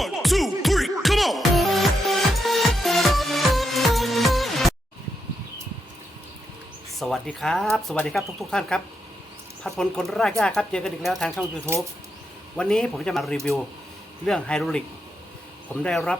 One, two, three, come on. สวัสดีครับ สวัสดีครับทุกทุกๆท่านครับ พัดพลคนรากหญ้าครับ เจอกันอีกแล้วทางช่อง YouTube วันนี้ผมจะมารีวิวเรื่องไฮดรอลิก ผมได้รับ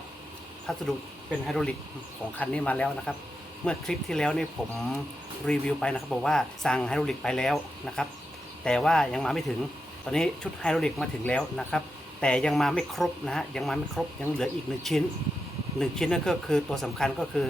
พัสดุเป็นไฮดรอลิกของคันนี้มาแล้วนะครับ เมื่อคลิปที่แล้วนี่ผมรีวิวไปนะครับ บอกว่าสั่งไฮดรอลิกไปแล้วนะครับ แต่ว่ายังมาไม่ถึง ตอนนี้ชุดไฮดรอลิกมาถึงแล้วนะครับ แต่ยังมาไม่ครบนะฮะยังมาไม่ครบยังเหลืออีกหนึ่งชิ้นหนึ่งชิ้นนั่นก็คือตัวสำคัญก็คือ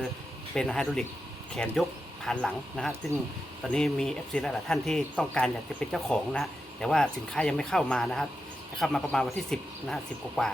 เป็นไฮดรอลิกแขนยกผ่านหลังนะฮะซึ่งตอนนี้มี FC หลายๆท่านที่ต้องการอยากจะเป็นเจ้าของนะฮะแต่ว่าสินค้ายังไม่เข้ามานะครับจะเข้ามาประมาณวันที่ 10 นะฮะสิบกว่า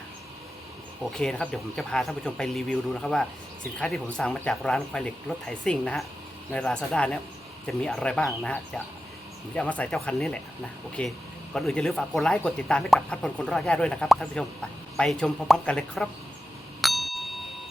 โอเคนะครับเดี๋ยวผมจะพาท่านผู้ชมไปรีวิวดูนะครับว่าสินค้าที่ผมสั่งมาจากร้านควายเหล็กรถไถซิ่งนะฮะในลาซาด้าเนี่ยจะมีอะไรบ้างนะฮะจะผมจะเอามาใส่เจ้าคันนี้แหละนะโอเค ก่อนอื่นอย่าลืมฝากกดไลค์กดติดตามให้กับพัดพลคนรอดย่าด้วยนะครับท่านผู้ชมไปไปชมพร้อมๆกันเลยครับ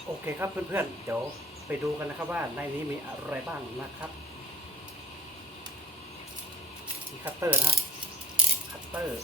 โอเคครับเพื่อนๆเดี๋ยวไปดูกันนะครับว่าในนี้มีอะไรบ้างนะครับมีคัตเตอร์นะฮะคัตเตอร์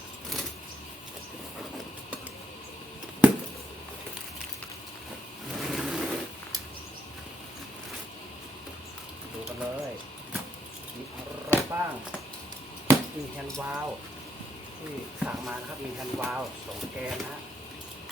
ดูกันเลยมีอะไรบ้างมีแฮนด์วาลว ที่สั่งมานะครับ มีแฮนด์วาลสองแกนนะฮะ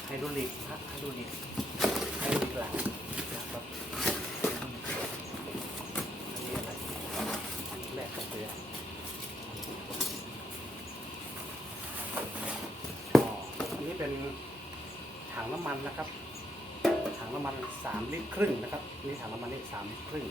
ไฮดรอลิกนะฮะไฮดรอลิกให้ดูหลังนะครับอันนี้อะไรแรกกับเรืออ๋ออันนี้เป็นถังน้ำมันนะครับ ถังน้ำมันสามลิตรครึ่งนะครับนี่ถังน้ำมันนี่สามลิตรครึ่ง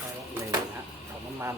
ได้ละหนึ่งนะฮะถังน้ำมัน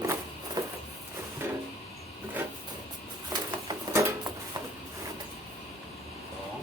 สอง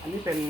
อันนี้ เป็น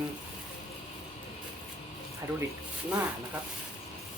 ไฮดรอลิกหน้านะครับ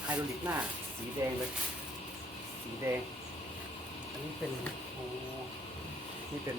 ไฮดรอลิกหน้า สีแดงเลย สีแดง อันนี้เป็นโอ้นี่เป็น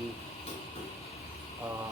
เอ่อ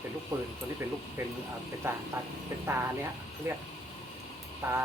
เป็นลูกปืนตัวนี้เป็นลูกเป็นอ่าเป็นตาตาเป็นตาเนี้ยเขาเรียกตา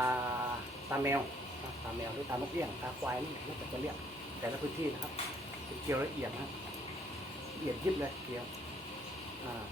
ตาแมวนะตาแมวหรือตานกเอี้ยงตาควายนี่แหละแต่จะเรียกแต่ละพื้นที่นะครับเป็นเกลียวละเอียดนะละเอียดยิบเลยเกลียว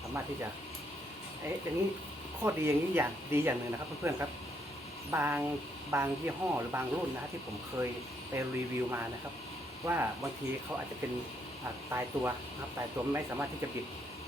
สามารถที่จะ เอ๊ะอย่างนี้ข้อดีอย่างนี้อย่างดีอย่างหนึ่งนะครับเพื่อนๆครับ บางบางยี่ห้อหรือบางรุ่นนะที่ผมเคยไปรีวิวมานะครับ ว่าบางทีเขาอาจจะเป็นตายตัวนะครับตายตัวไม่สามารถที่จะบิด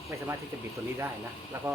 ไม่สามารถที่จะบิดตัวนี้ได้นะ แล้วก็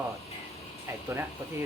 ไอ้ตัวเนี้ยตัวที่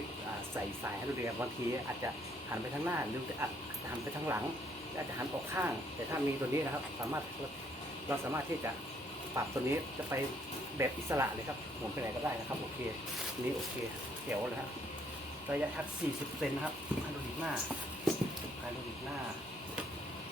ใส่สายให้ดูเรียบางทีอาจจะหันไปทางหน้าหรืออาจจะหันไปทางหลังอาจจะหันออกข้าง แต่ถ้ามีตัวนี้นะครับ สามารถเราสามารถที่จะ ปรับตัวนี้จะไปแบบอิสระเลยครับหมุนไปไหนก็ได้นะครับ โอเคนี้โอเคเกี่ยวเลยฮะระยะทัก 40 เซนนะครับไฮดรอลิกหน้าไฮดรอลิกหน้า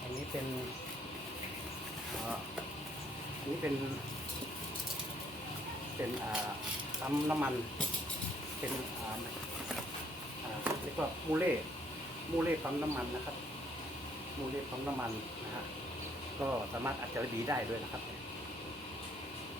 อันนี้เป็นอันนี้เป็น เป็นอ่าปั๊มน้ำมัน เป็นอ่าเรียกว่ามูเล่ มูเล่ปั๊มน้ำมันนะครับ มูเล่ปั๊มน้ำมันนะฮะ ก็สามารถอัดเจอบีได้ด้วยนะครับ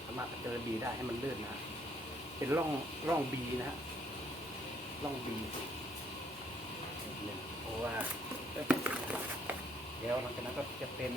สามารถเจอบีได้ให้มันลื่นนะฮะเป็นร่องร่องบีนะฮะร่องบีเนี่ยเพราะว่าเดี๋ยวหลังจากนั้นก็จะเป็น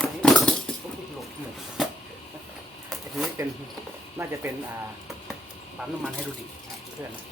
อันนี้ปุ๊บหลบหนึ่งอันนี้เป็นน่าจะเป็นอ่าปั๊มน้ำมันไฮดรอลิกนะเพื่อนนะ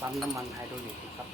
ปั๊มน้ำมันไฮดรอลิกนะครับ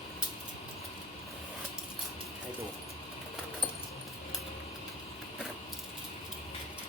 ให้ดู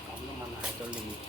ปั๊มน้ำมันไฮดรอลิก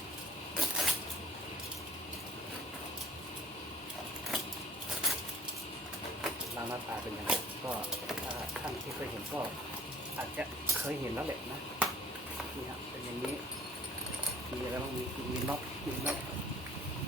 ลางหน้า ตาเป็นยังไงก็ถ้าท่านที่เคยเห็นก็อาจจะเคยเห็นแล้วแหละนะนี่ครับเป็นอย่างนี้มีอะไรบ้างมีมีน็อตมีน็อต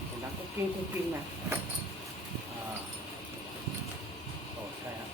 เห็นน็อตกุ้งกิ้งกุ้งกิ้งนะอ่าโอ้ใช่ครับ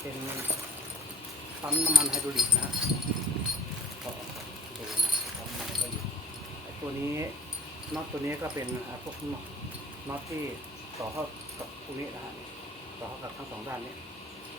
เป็นปั๊มน้ำมันไฮดรอลิกนะก็ดูนะปั๊มน้ำมันไฮดรอลิกไอ้ตัวนี้น็อตตัวนี้ก็เป็นพวกน็อตน็อตที่ต่อเข้ากับตรงนี้นะฮะ ต่อกับทั้งสองด้านนี้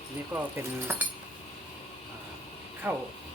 อันนี้ก็เป็นเข้า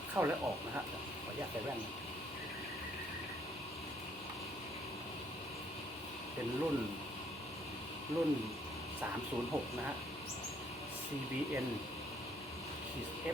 เข้าและออกนะฮะขออนุญาตใส่แว่นเป็นรุ่นรุ่น 306 นะฮะ CBN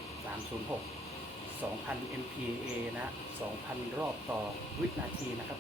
F 306 2,000 MPa นะฮะ2,000 รอบต่อวินาทีนะครับ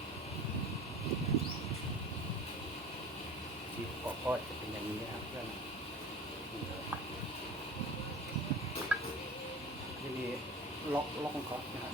ที่ประกอบก็จะเป็นอย่างนี้นะครับเพื่อน นี่เลยจะมีล็อกล็อกของเขานะครับ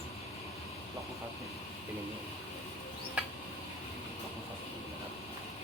ล็อกของเขาเป็นเป็นอย่างนี้ล็อกของเขาเป็นอนะครับ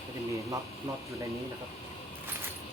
ก็จะมีน็อตน็อตอยู่ในนี้นะครับ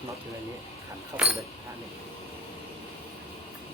น็อตอยู่ในนี้ขันเข้าไปเลยท่านี้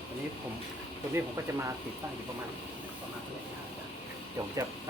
อันนี้ผมตัวนี้ผมก็จะมาติดตั้งอยู่ประมาณประมาณเท่าไหร่นะเดี๋ยวผมจะไป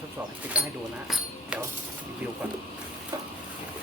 ทดสอบติดตั้งให้ดูนะ เดี๋ยวรีวิวก่อน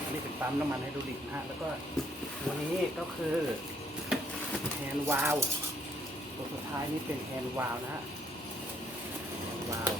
นนี้เป็นปั๊มน้ำมันไฮดรอลิกนะฮะแล้วก็ ตัวนี้ก็คือแฮนด์วาลวตัวสุดท้ายนี่เป็นแฮนด์วาลวนะฮะแฮนด์วาลว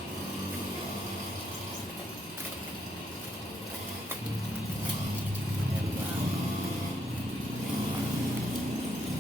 แฮนวาว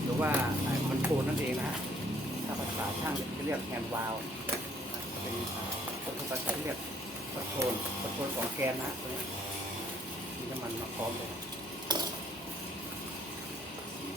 หรือว่าไอ้คอนโทรลนั่นเองนะฮะถ้าภาษาช่างจะเรียกแฮนด์วาลวเป็นคนภาษาเรียกคอนโทรลคอนโทรลของแกนนะตัวนี้มีน้ำมันมาพร้อมเลย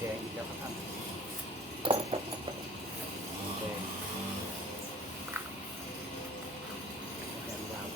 แดงอีกแล้วครับท่านแดงแดงวาว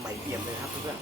ใหม่เอี่ยมเลยครับเพื่อน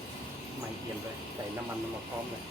ๆใหม่เอี่ยมเลยใส่น้ำมันมาพร้อมเลย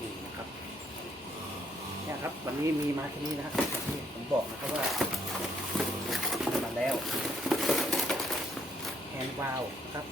นี่นะครับเนี่ยครับ วันนี้มีมาที่นี่นะครับที่ผมบอกนะครับว่ามาแล้วแฮนด์วาวนะครับ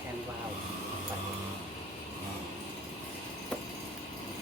แฮนด์วาลวใส่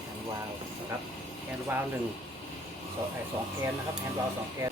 แฮนด์วาลวนะครับแฮนด์ วาลวหนึ่งสองไอสองแกนนะครับแฮนด์วาลวสองแกน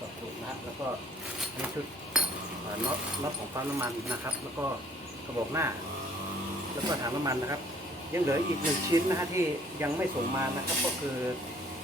ต่อถูกนะฮะแล้วก็อันนี้ชุดน็อตน็อตของปั๊มน้ำมันนะครับ แล้วก็กระบอกหน้า แล้วก็ถังน้ำมันนะครับ ยังเหลืออีกหนึ่งชิ้นนะฮะที่ยังไม่ส่งมานะครับ ก็คือ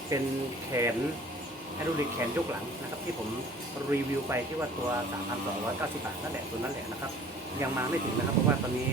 เป็นแขนไฮดรอลิกแขนยกหลังนะครับ ที่ผมรีวิวไปที่ว่าตัว 3,290 บาทนั่นแหละตัวนั้นแหละนะครับ ยังมาไม่ถึงนะครับ เพราะว่าตอนนี้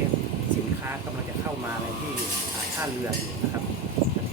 สินค้ากำลังจะเข้ามาในที่ท่าเรือนะครับ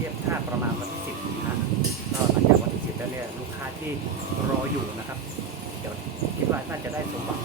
ทียบท่าประมาณวันที่10นะก็หลังจากวันที่10แล้วเนี่ยลูกค้าที่รออยู่นะครับ เดี๋ยวคิดว่าน่าจะได้สมบัติ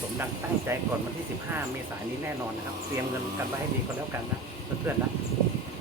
สมดังตั้งใจก่อนวันที่ 15 เมษายนนี้แน่นอนนะครับ เตรียมเงินกันไว้ให้ดีก็แล้วกันนะเพื่อนๆนะ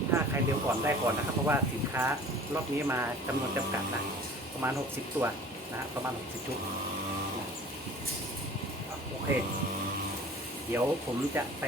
ถ้าใครเร็วก่อนได้ก่อนนะครับ เพราะว่าสินค้ารอบนี้มาจำนวนจำกัดนะประมาณ 60 ตัวนะฮะประมาณ 60 ชุดนะโอเค เดี๋ยวผมจะไป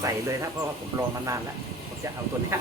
ใส่เลยนะเพราะว่าผมรอมานานแล้ว ผมจะเอาตัวนี้ย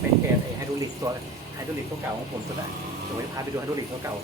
ไปแทนไอไฮดรอลิกตัวไฮดรอลิกตัวเก่าของผมตัวนั้นเดี๋ยวผมจะพาไปดูไฮดรอลิกตัวเก่า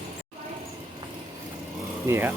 นี่ครับ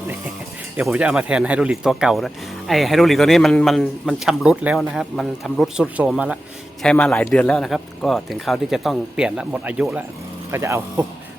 เดี๋ยวผมจะเอามาแทนไฮดรอลิกตัวเก่าแล้วไอไฮดรอลิกตัวนี้มันมันมันชำรุดแล้วนะครับ มันชำรุดสุดโทรมมาแล้วใช้มาหลายเดือนแล้วนะครับ ก็ถึงคราวที่จะต้องเปลี่ยนแล้วหมดอายุแล้วก็จะเอา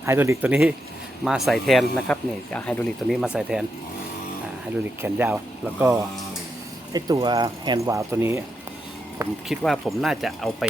ไฮดรอลิกตัวนี้มาใส่แทนนะครับนี่เอาไฮดรอลิกตัวนี้มาใส่แทนไฮดรอลิกแขนยาว แล้วก็ไอตัวแฮนด์วาลตัวนี้ ผมคิดว่าผมน่าจะเอาไป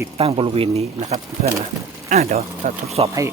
ติดตั้งบริเวณนี้นะครับเพื่อนนะอะเดี๋ยวทดสอบให้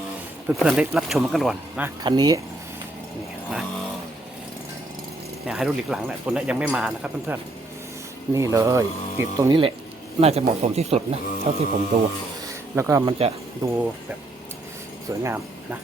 เพื่อนๆได้รับชมกันก่อนนะคันนี้นี่นะเนี่ยไฮดรอลิกหลังเนี่ยตัวนี้ยังไม่มานะครับเพื่อนๆนี่เลย ติดตรงนี้แหละ น่าจะเหมาะสมที่สุดนะเท่าที่ผมดู แล้วก็มันจะดูแบบสวยงามนะ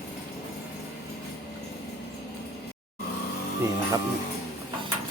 นี่นะครับ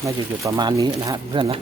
น่าจะอยู่ประมาณนี้นะฮะเพื่อนนะ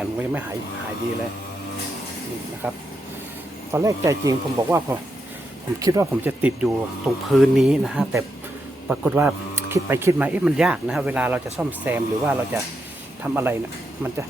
นผมก็ยังไม่หายหายดีเลยนี่นะครับ ตอนแรกใจจริงผมบอกว่าผมผมคิดว่าผมจะติดอยู่ตรงพื้นนี้นะฮะแต่ปรากฏว่าคิดไปคิดมาเอ๊ะมันยากนะฮะเวลาเราจะซ่อมแซมหรือว่าเราจะทำอะไรนะมันจะ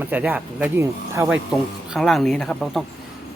มันจะยากแล้วยิ่งถ้าไว้ตรงข้างล่างนี้นะครับ เราต้อง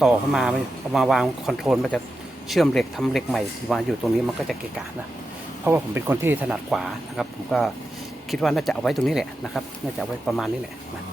ต่อเข้ามาเอามาวางคอนโทรลมันจะเชื่อมเหล็กทำเหล็กใหม่มางอยู่ตรงนี้มันก็จะเกะกะนะเพราะว่าผมเป็นคนที่ถนัดขวานะครับ ผมก็คิดว่าน่าจะเอาไว้ตรงนี้แหละนะครับ น่าจะเอาไว้ประมาณนี้แหละนะ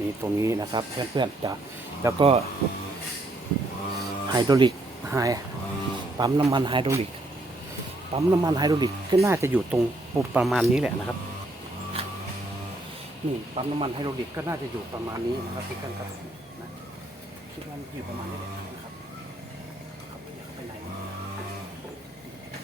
มีตรงนี้นะครับเพื่อนๆจะแล้วก็ไฮดรอลิกไฮปั๊มน้ำมันไฮดรอลิกปั๊มน้ำมันไฮดรอลิกก็น่าจะอยู่ตรงประมาณนี้แหละนะครับนี่ปั๊มน้ำมันไฮดรอลิกก็น่าจะอยู่ประมาณนี้นะครับที่กันครับนะคิดว่าอยู่ประมาณนี้แหละนะครับครับอย่าเข้าไปไหนนะ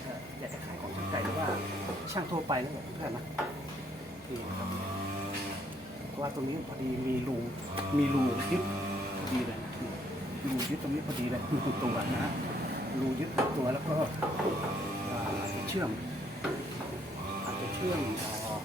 เอ่ออยากจะขายของช่างไก่หรือว่าช่างทั่วไปนั่นแหละเพื่อนนะนี่นะครับเพราะ ว่าตรงนี้พอดีมีรูมีรูยึดพอดีเลยนะรูยึดตรงนี้พอดีเลยมีตัวนะฮะรูยึดตัวแล้วก็อาจจะเชื่อม อาจจะเชื่อมต่อ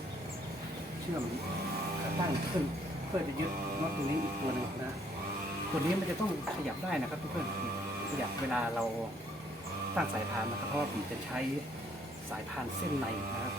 เชื่อมตั้งขึ้นเพื่อจะยึดน็อตตรงนี้อีกตัวหนึ่งนะตัวนี้มันจะต้องขยับได้นะครับทุกเพื่อนขยับเวลาเราตั้งสายพานนะครับเพราะว่าผมจะใช้สายพานเส้นในนะครับ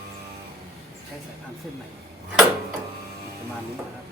ใช้สายพานเส้นใน ประมาณนี้นะครับ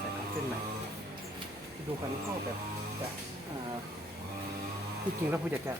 สายพานเส้นในดูกันก็แบบจะอ่ที่จริงแล้วผมอยาจะ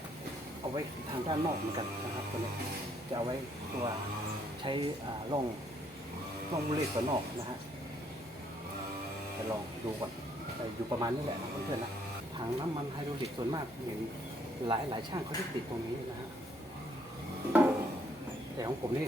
เอาไว้ทางด้านนอกเหมือนกันนะครับตัวนี้จะเอาไว้ตัวใช้อ่าล่องล่องบุเรตตัวนอกนะฮะจะลองดูก่อนแต่อยู่ประมาณนี้แหละนะเพื่อนๆนะถังน้ำมันไฮดรอลิกส่วนมากเห็นหลายหลายช่างเขาจะติดตรงนี้นะฮะแต่ของผมนี่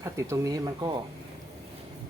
ถ้าติดตรงนี้มันก็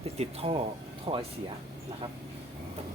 จะติดท่อท่อไอเสียนะครับ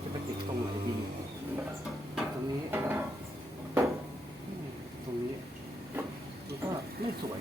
จะไปติดตรงไหนดีตรงนี้ตรงนี้มันก็ไม่สวย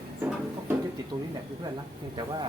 ก็คงจะติดตรงนี้แหละเพื่อนๆนะแต่ว่า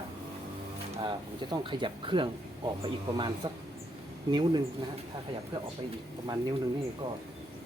ผมจะต้องขยับเครื่องออกไปอีกประมาณสักนิ้วหนึ่งนะฮะถ้าขยับเครื่องออกไปอีกประมาณนิ้วหนึ่งนี่ก็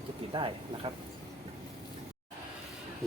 จะติดได้นะครับ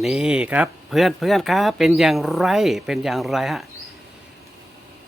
นี่ครับเพื่อนเพื่อนครับเป็นอย่างไรเป็นอย่างไรฮะ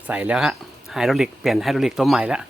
ใส่แล้วฮะ ไฮดรอลิกเปลี่ยนไฮดรอลิกตัวใหม่แล้ว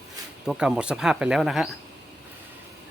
ตัวเก่าหมดสภาพไปแล้วนะฮะ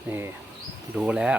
นี่ดูแล้ว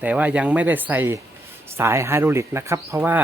แต่ว่ายังไม่ได้ใส่สายไฮดรอลิกนะครับ เพราะว่า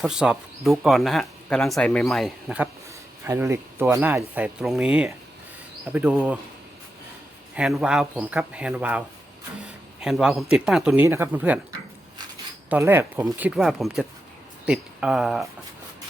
ทดสอบดูก่อนนะฮะกำลังใส่ใหม่ๆนะครับไฮดรอลิกตัวหน้าใส่ตรงนี้เราไปดูแฮนด์วาลผมครับแฮนด์วาลแฮนด์วาลผมติดตั้งตัวนี้นะครับเพื่อนๆตอนแรกผมคิดว่าผมจะติดเอ่อ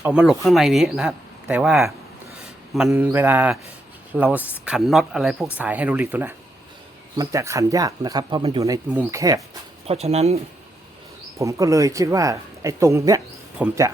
เอามาหลบข้างในนี้นะครับแต่ว่า มันเวลาเราขันน็อตอะไรพวกสายไฮดรอลิกตัวนี้มันจะขันยากนะครับ เพราะมันอยู่ในมุมแคบ เพราะฉะนั้นผมก็เลยคิดว่าไอ้ตรงเนี้ยผมจะ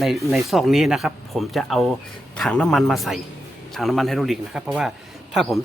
ในในซอกนี้นะครับ ผมจะเอาถังน้ำมันมาใส่ถังน้ำมันไฮดรอลิกนะครับ เพราะว่าถ้าผม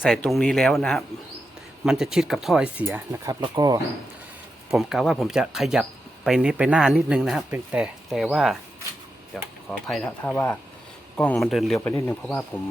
ใส่ตรงนี้แล้วนะครับ มันจะชิดกับท่อไอเสียนะครับ แล้วก็ผมกะว่าผมจะขยับไปนี้ไปหน้านิดนึงนะครับ เป็นแต่แต่ว่าเดี๋ยวขออภัยนะถ้าว่า กล้องมันเดินเร็วไปนิดนึงเพราะว่าผม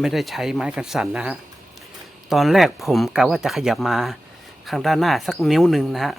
ไม่ได้ใช้ไม้กันสั่นนะฮะตอนแรกผมกะว่าจะขยับมาข้างด้านหน้าสักนิ้วหนึ่งนะฮะ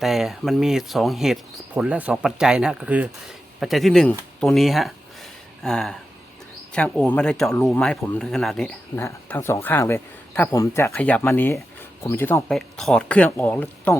แต่มันมีสองเหตุผลและสองปัจจัยนะฮะก็คือปัจจัยที่หนึ่งตัวนี้ฮะอ่าช่างโอไม่ได้เจาะรูไม้ผมถึงขนาดนี้นะฮะทั้งสองข้างเลย ถ้าผมจะขยับมานี้ ผมจะต้องไปถอดเครื่องออกแล้วต้อง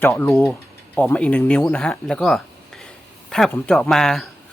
เจาะรูออกมาอีกหนึ่งนิ้วนะฮะแล้วก็ถ้าผมเจาะมา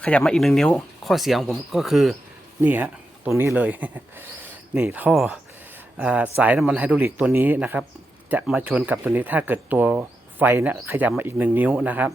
ขยับมาอีกหนึ่งนิ้ว ข้อเสียของผมก็คือนี่ฮะตรงนี้เลย นี่ท่ออสายน้ำมันไฮดรอลิกตัวนี้นะครับ จะมาชนกับตัวนี้ถ้าเกิดตัวไฟเนี่ยขยับมาอีกหนึ่งนิ้วนะครับ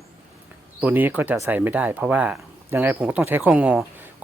ตัวนี้ก็จะใส่ไม่ได้ เพราะว่ายังไงผมก็ต้องใช้ข้องอ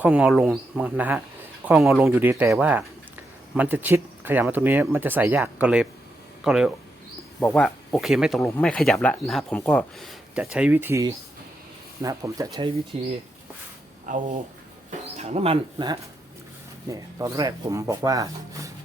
ข้องอลงนะฮะข้องอลงอยู่ดีแต่ว่า มันจะชิดขยับมาตรงนี้มันจะใส่ยากก็เลยก็เลยบอกว่าโอเคไม่ตกลงไม่ขยับละนะฮะผมก็จะใช้วิธีนะฮะผมจะใช้วิธีเอา ถังน้ำมันนะฮะเนี่ยตอนแรกผมบอกว่า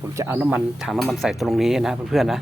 ผมจะเอาน้ำมันถังน้ำมันใส่ตรงนี้นะเพื่อนๆนะ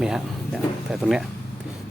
นี่ฮะใส่ตรงเนี้ย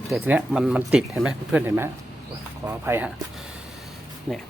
แต่ทีเนี้ยมันมันติดเห็นไหมเพื่อนๆเห็นไหมขออภัยฮะเนี่ย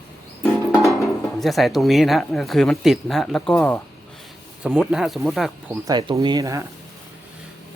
ผมจะใส่ตรงนี้นะฮะก็คือมันติดนะฮะแล้วก็สมมตินะฮะสมมติถ้าผมใส่ตรงนี้นะฮะ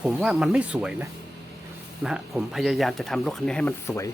ผมว่ามันไม่สวยนะนะฮะผมพยายามจะทำรถคันนี้ให้มันสวย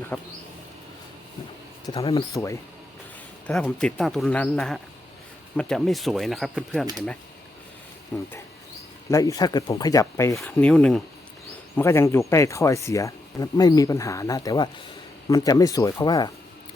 นะครับ จะทำให้มันสวย แต่ถ้าผมติดตั้งตรงนั้นนะฮะ มันจะไม่สวยนะครับเพื่อนๆ เห็นไหม แล้วอีกถ้าเกิดผมขยับไปนิ้วหนึ่ง มันก็ยังอยู่ใกล้ท่อไอเสีย ไม่มีปัญหานะ แต่ว่ามันจะไม่สวยเพราะว่า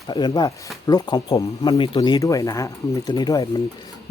เผอิญว่ารถของผมมันมีตัวนี้ด้วยนะฮะ มันมีตัวนี้ด้วย มัน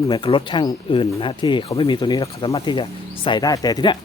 เหมือนกับรถช่างอื่นนะฮะที่เขาไม่มีตัวนี้แล้วเขาสามารถที่จะใส่ได้ แต่ทีเนี้ย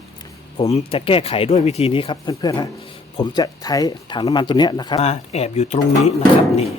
ผมจะแก้ไขด้วยวิธีนี้ครับเพื่อนๆฮะ ผมจะใช้ถังน้ำมันตัวเนี้ยนะครับมาแอบอยู่ตรงนี้นะครับนี่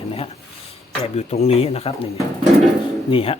แอบอยู่ตรงนี้นะครับนี่นี่ฮะ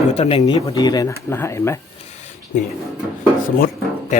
อยู่ตำแหน่งนี้พอดีเลยนะนะฮะเห็นไหมนี่สมมติแต่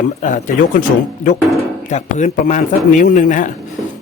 จะยกขึ้นสูงยกจากพื้นประมาณสักนิ้วหนึ่งนะฮะ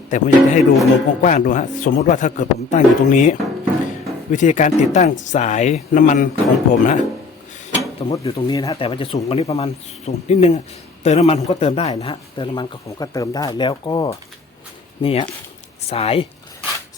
แต่ผมอยากจะให้ดูมุมกว้างๆดูฮะสมมติว่าถ้าเกิดผมตั้งอยู่ตรงนี้ วิธีการติดตั้งสายน้ำมันของผมนะสมมติอยู่ตรงนี้นะฮะแต่มันจะสูงกว่านี้ประมาณสูงนิดนึงเติมน้ำมันผมก็เติมได้นะฮะเติมน้ำมันก็ผมก็เติมได้แล้วก็นี่ฮะสาย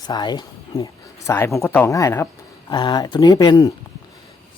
สาย สายผมก็ต่อง่ายนะครับอ่าตัวนี้เป็น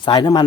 สายน้ำมัน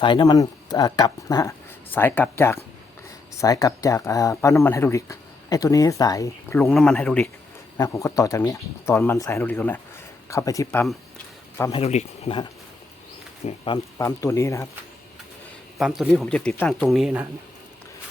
สายน้ำมันอ่ากลับนะฮะสายกลับจากสายกลับจากอ่าปั๊มน้ำมันไฮดรอลิกไอ้ตัวนี้สายลงน้ำมันไฮดรอลิกนะผมก็ต่อจากนี้ต่อนมันสายไฮดรอลิกตรงนี้เข้าไปที่ปั๊มปั๊มไฮดรอลิกนะฮะนี่ปั๊มปั๊มตัวนี้นะครับ ปั๊มตัวนี้ผมจะติดตั้งตรงนี้นะฮะ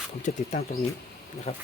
ผมจะติดตั้งตรงนี้นะครับ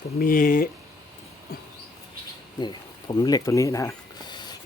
ผมมีนี่ ผมเหล็กตัวนี้นะฮะ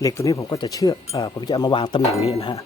เหล็กตัวนี้ผมก็จะเชื่อมเอ่อผมจะเอามาวางตำแหน่งนี้นะฮะ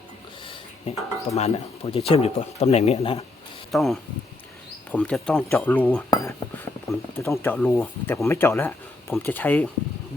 นี่ประมาณนี้ผมจะเชื่อมอยู่ตำแหน่งนี้นะฮะต้องผมจะต้องเจาะรูนะผมจะต้องเจาะรู แต่ผมไม่เจาะแล้ว ผมจะใช้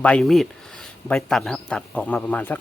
ใบมีด ใบตัดนะครับ ตัดออกมาประมาณสัก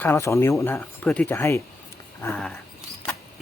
ข้างละสองนิ้วนะฮะเพื่อที่จะให้อ่า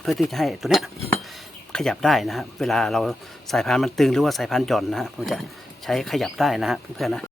เพื่อที่จะให้ตัวเนี้ยขยับได้นะฮะเวลาเราสายพานมันตึงหรือว่าสายพานหย่อนนะฮะผมจะใช้ขยับได้นะฮะเพื่อนๆนะ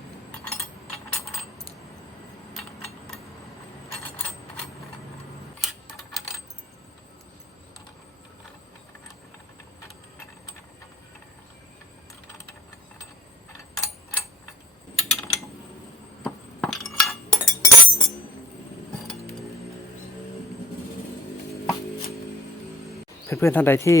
เพื่อนๆท่านใดที่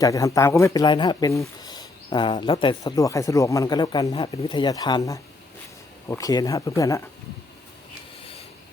อยากจะทำตามก็ไม่เป็นไรนะฮะเป็นแล้วแต่สะดวกใครสะดวกมันก็แล้วกันนะฮะเป็นวิทยาทานนะโอเคนะฮะเพื่อนๆนะ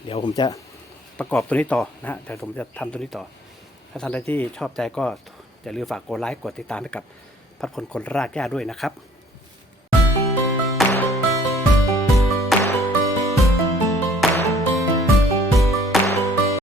เดี๋ยวผมจะประกอบตัวนี้ต่อนะฮะเดี๋ยวผมจะทำตัวนี้ต่อ ถ้าท่านใดที่ชอบใจก็อย่าลืมฝากกดไลค์กดติดตามให้กับพัดพลคนรากหญ้าด้วยนะครับ